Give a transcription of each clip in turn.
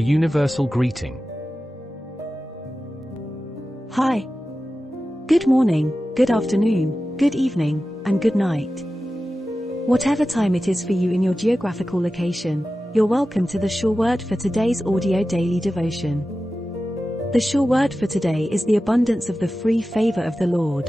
the universal greeting. Hi. Good morning, good afternoon, good evening, and good night. Whatever time it is for you in your geographical location, you're welcome to the Sure Word for today's audio daily devotion. The Sure Word for today is the abundance of the free favor of the Lord.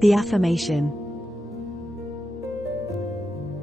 The affirmation.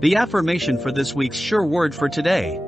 The affirmation for this week's Sure Word for today.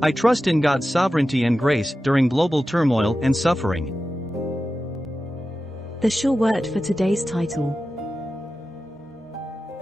I trust in God's sovereignty and grace during global turmoil and suffering. The Sure Word for today's title.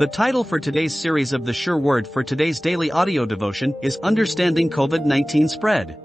The title for today's series of the Sure Word for today's daily audio devotion is Understanding COVID 19 Spread.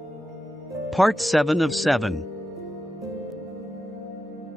Part 7 of 7.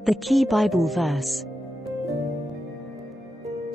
The key Bible verse.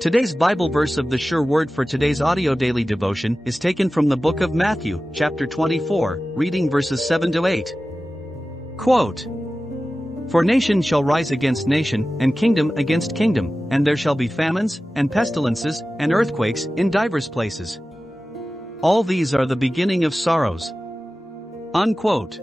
Today's Bible verse of the Sure Word for today's audio daily devotion is taken from the book of Matthew, chapter 24, reading verses 7 to 8. Quote For nation shall rise against nation, and kingdom against kingdom, and there shall be famines, and pestilences, and earthquakes in divers places. All these are the beginning of sorrows. Unquote.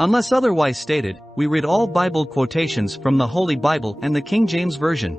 Unless otherwise stated, we read all Bible quotations from the Holy Bible and the King James Version.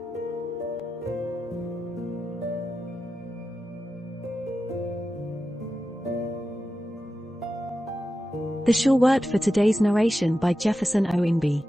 The Sure Word for today's narration by Jefferson Owenby.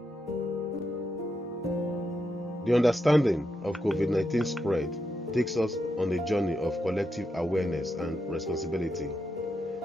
The understanding of COVID 19 spread takes us on a journey of collective awareness and responsibility.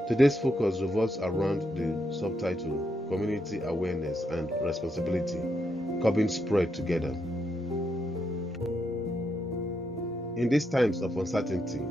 Today's focus revolves around the subtitle Community Awareness and Responsibility Curbing Spread Together. In these times of uncertainty,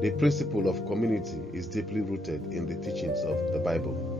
the principle of community is deeply rooted in the teachings of the Bible.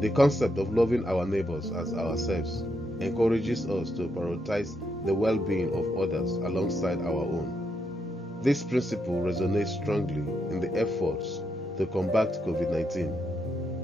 The concept of loving our neighbors as ourselves encourages us to prioritize the well being of others alongside our own. This principle resonates strongly in the efforts to combat COVID 19.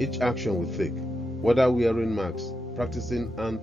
Each action we take, whether wearing masks, practicing hand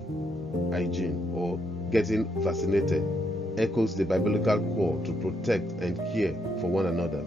hygiene, or getting vaccinated, echoes the biblical call to protect and care for one another.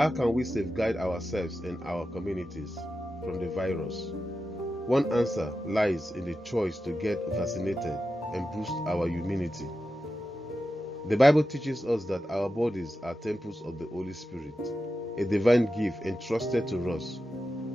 How can we safeguard ourselves and our communities from the virus? One answer lies in the choice to get vaccinated and boost our immunity. The Bible teaches us that our bodies are temples of the Holy Spirit, a divine gift entrusted to us.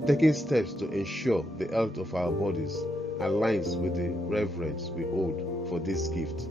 Taking steps to ensure the health of our bodies aligns with the reverence we hold for this gift.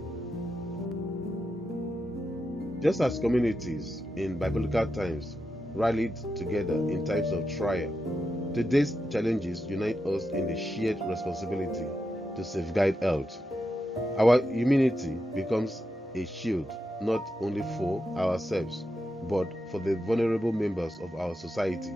Just as communities in biblical times rallied together in times of trial. Today's challenges unite us in the shared responsibility to safeguard health. Our immunity becomes a shield not only for ourselves but for the vulnerable members of our society.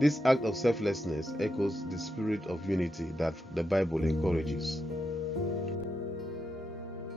This act of selflessness echoes the spirit of unity that the Bible encourages.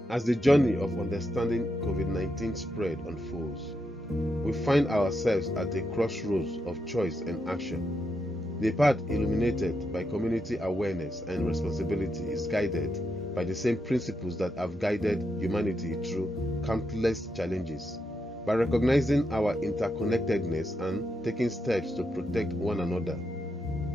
As the journey of understanding COVID 19 spread unfolds, we find ourselves at the crossroads of choice and action. The path illuminated by community awareness and responsibility is guided by the same principles that have guided humanity through countless challenges. By recognizing our interconnectedness and taking steps to protect one another,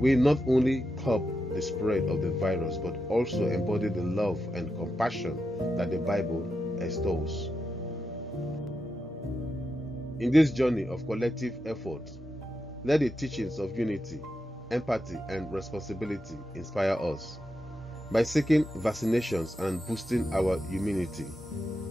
we not only curb the spread of the virus but also embody the love and compassion that the Bible extols. In this journey of collective effort, let the teachings of unity, empathy, and responsibility inspire us. By seeking vaccinations and boosting our immunity,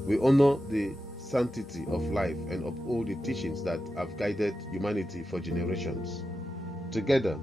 we honor the sanctity of life and uphold the teachings that have guided humanity for generations. Together,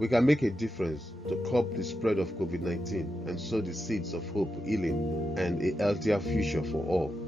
we can make a difference to curb the spread of COVID 19 and sow the seeds of hope, healing, and a healthier future for all.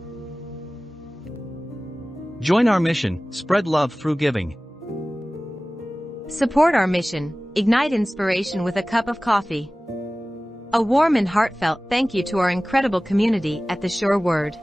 Join our mission, spread love through giving. Support our mission, ignite inspiration with a cup of coffee. A warm and heartfelt thank you to our incredible community at the Sure Word.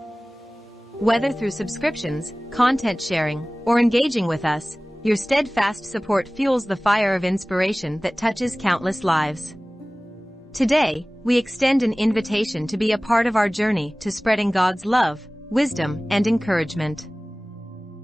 Whether through subscriptions, content sharing, or engaging with us, your steadfast support fuels the fire of inspiration that touches countless lives. Today, we extend an invitation to be a part of our journey to spreading God's love, wisdom, and encouragement.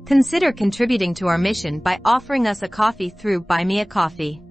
Consider contributing to our mission by offering us a coffee through Buy Me a Coffee.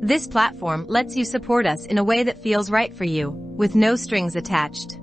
This platform lets you support us in a way that feels right for you, with no strings attached.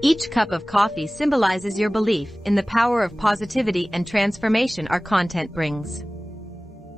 Each cup of coffee symbolizes your belief in the power of positivity and transformation our content brings.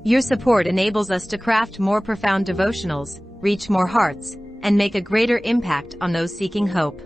Your support enables us to craft more profound devotionals, reach more hearts, and make a greater impact on those seeking hope.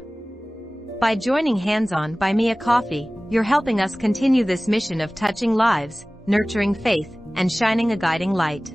By joining hands on Buy Me a Coffee, you're helping us continue this mission of touching lives, nurturing faith, and shining a guiding light.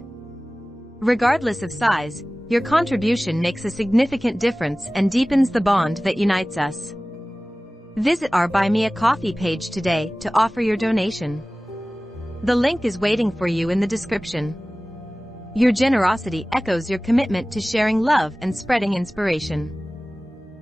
Regardless of size, your contribution makes a significant difference and deepens the bond that unites us. Visit our Buy Me a Coffee page today to offer your donation. The link is waiting for you in the description. Your generosity echoes your commitment to sharing love and spreading inspiration.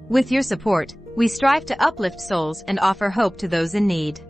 With your support, we strive to uplift souls and offer hope to those in need.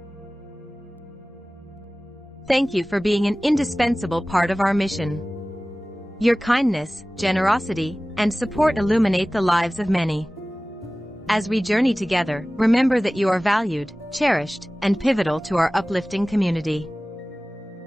Thank you for being an indispensable part of our mission. Your kindness, generosity, and support illuminate the lives of many. As we journey together, remember that you are valued, cherished, and pivotal to our uplifting community.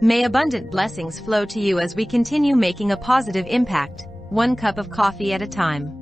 May abundant blessings flow to you as we continue making a positive impact, one cup of coffee at a time.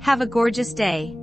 Have a gorgeous day.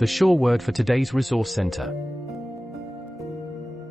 The sure word for today's resource center.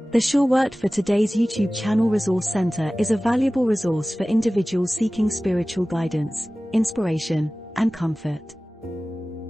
The Sure Word for today's YouTube channel Resource Center is a valuable resource for individuals seeking spiritual guidance, inspiration, and comfort.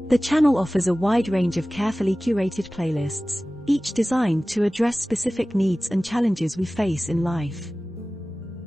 The channel offers a wide range of carefully curated playlists, each designed to address specific needs and challenges we face in life.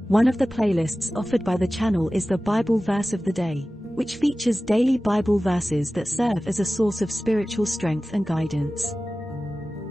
One of the playlists offered by the channel is the Bible Verse of the Day, which features daily Bible verses that serve as a source of spiritual strength and guidance.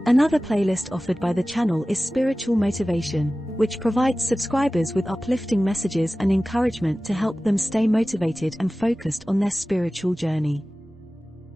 Another playlist offered by the channel is Spiritual Motivation, which provides subscribers with uplifting messages and encouragement to help them stay motivated and focused on their spiritual journey.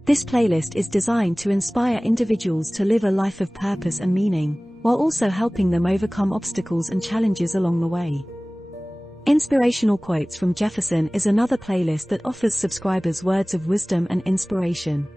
This playlist is designed to inspire individuals to live a life of purpose and meaning, while also helping them overcome obstacles and challenges along the way. Inspirational Quotes from Jefferson is another playlist that offers subscribers words of wisdom and inspiration.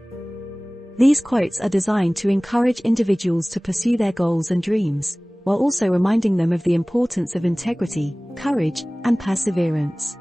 These quotes are designed to encourage individuals to pursue their goals and dreams, while also reminding them of the importance of integrity, courage, and perseverance.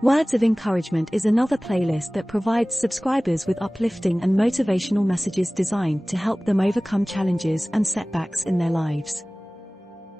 Words of Encouragement is another playlist that provides subscribers with uplifting and motivational messages designed to help them overcome challenges and setbacks in their lives.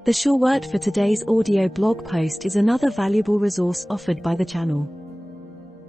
The Sure Word for today's audio blog post is another valuable resource offered by the channel.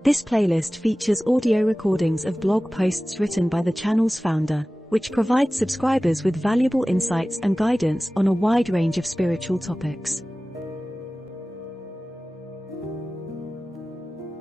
This playlist features audio recordings of blog posts written by the channel's founder, which provides subscribers with valuable insights and guidance on a wide range of spiritual topics.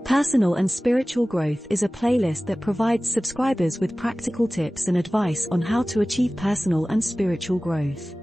Personal and Spiritual Growth is a playlist that provides subscribers with practical tips and advice on how to achieve personal and spiritual growth.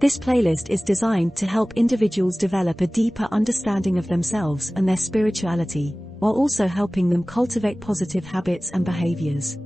This playlist is designed to help individuals develop a deeper understanding of themselves and their spirituality, while also helping them cultivate positive habits and behaviors.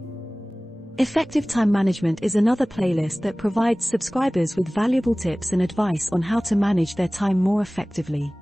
Effective Time Management is another playlist that provides subscribers with valuable tips and advice on how to manage their time more effectively.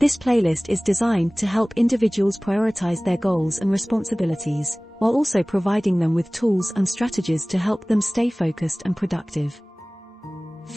This playlist is designed to help individuals prioritize their goals and responsibilities, while also providing them with tools and strategies to help them stay focused and productive.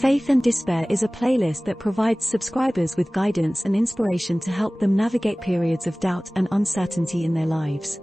Faith and Despair is a playlist that provides subscribers with guidance and inspiration to help them navigate periods of doubt and uncertainty in their lives.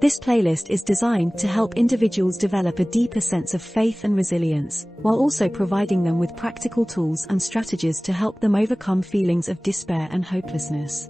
This playlist is designed to help individuals develop a deeper sense of faith and resilience, while also providing them with practical tools and strategies to help them overcome feelings of despair and hopelessness.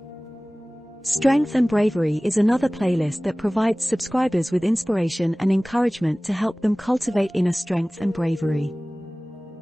Strength and Bravery is another playlist that provides subscribers with inspiration and encouragement to help them cultivate inner strength and bravery.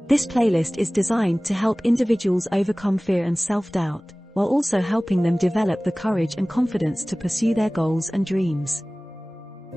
This playlist is designed to help individuals overcome fear and self-doubt, while also helping them develop the courage and confidence to pursue their goals and dreams.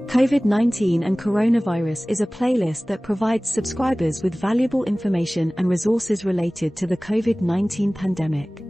COVID-19 and Coronavirus is a playlist that provides subscribers with valuable information and resources related to the COVID-19 pandemic.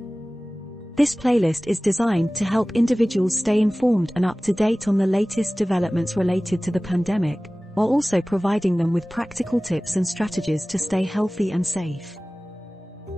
This playlist is designed to help individuals stay informed and up to date on the latest developments related to the pandemic, while also providing them with practical tips and strategies to stay healthy and safe.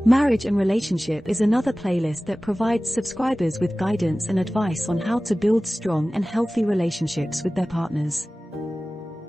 Marriage and Relationship is another playlist that provides subscribers with guidance and advice on how to build strong and healthy relationships with their partners.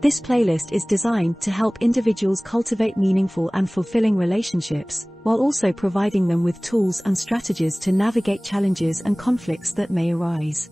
This playlist is designed to help individuals cultivate meaningful and fulfilling relationships, while also providing them with tools and strategies to navigate challenges and conflicts that may arise.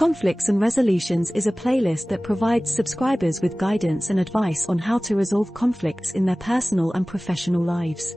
Conflicts and Resolutions is a playlist that provides subscribers with guidance and advice on how to resolve conflicts in their personal and professional lives.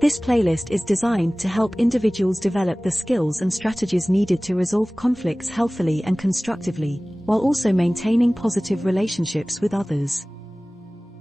This playlist is designed to help individuals develop the skills and strategies needed to resolve conflicts healthily and constructively, while also maintaining positive relationships with others.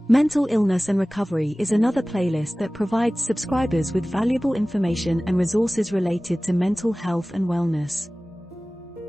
Mental Illness and Recovery is another playlist that provides subscribers with valuable information and resources related to mental health and wellness.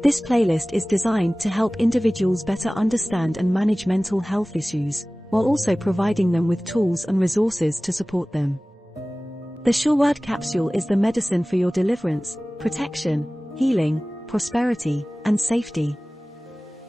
This playlist is designed to help individuals better understand and manage mental health issues, while also providing them with tools and resources to support them. The Sure Word capsule is the medicine for your deliverance, protection, healing, prosperity, and safety.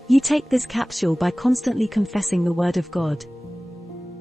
You take this capsule by constantly confessing the Word of God.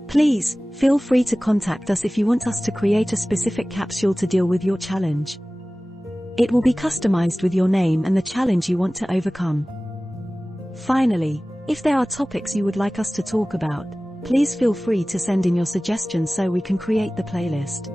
Please, feel free to contact us if you want us to create a specific capsule to deal with your challenge. It will be customized with your name and the challenge you want to overcome. Finally, if there are topics you would like us to talk about, please feel free to send in your suggestions so we can create the playlist.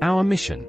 Our mission.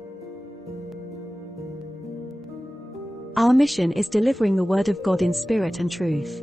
Our mission is delivering the Word of God in spirit and truth.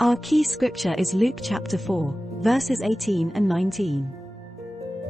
Our key scripture is Luke chapter 4, verses 18 and 19.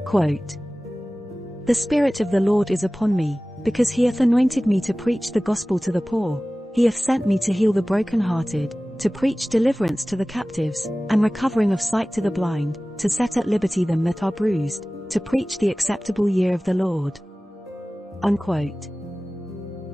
Quote, the Spirit of the Lord is upon me, because he hath anointed me to preach the gospel to the poor. He hath sent me to heal the brokenhearted, to preach deliverance to the captives, and recovering of sight to the blind, to set at liberty them that are bruised, to preach the acceptable year of the Lord. Unquote.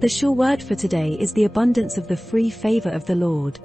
The sure word for today is the abundance of the free favor of the Lord.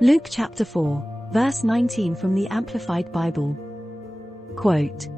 Luke chapter 4, verse 19 from the Amplified Bible. Quote,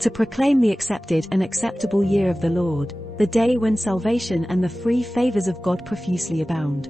to proclaim the accepted and acceptable year of the Lord, the day when salvation and the free favors of God profusely abound.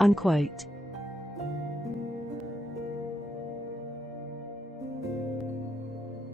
Unquote.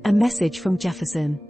A message from Jefferson.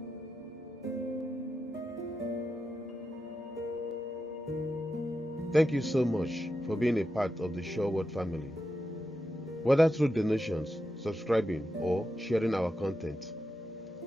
Thank you so much for being a part of the Sure Word family. Whether through donations, subscribing, or sharing our content,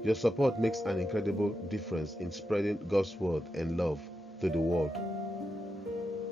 your support makes an incredible difference in spreading God's word and love to the world.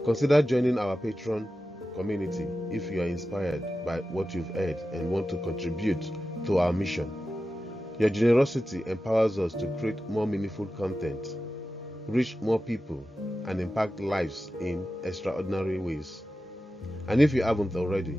Consider joining our Patreon community if you are inspired by what you've heard and want to contribute to our mission. Your generosity empowers us to create more meaningful content, reach more people, and impact lives in extraordinary ways. And if you haven't already,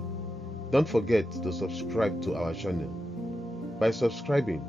don't forget to subscribe to our channel. By subscribing,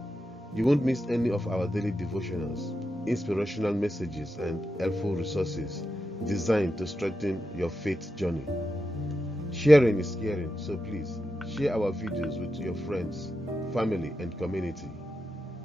you won't miss any of our daily devotionals, inspirational messages, and helpful resources designed to strengthen your faith journey. Sharing is caring, so please share our videos with your friends, family, and community.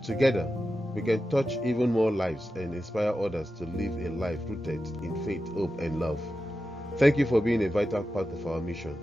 Together, we can touch even more lives and inspire others to live a life rooted in faith, hope, and love. Thank you for being a vital part of our mission.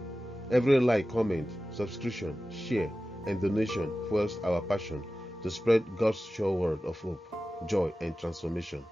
Every like, comment, subscription, share, and donation fuels our passion to spread God's sure word of hope, joy, and transformation.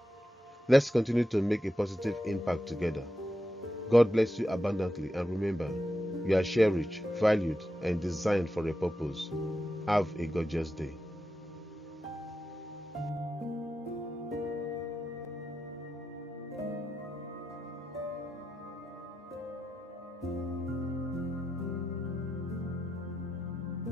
Let's continue to make a positive impact together. God bless you abundantly and remember, you are cherished, valued, and designed for a purpose. Have a gorgeous day.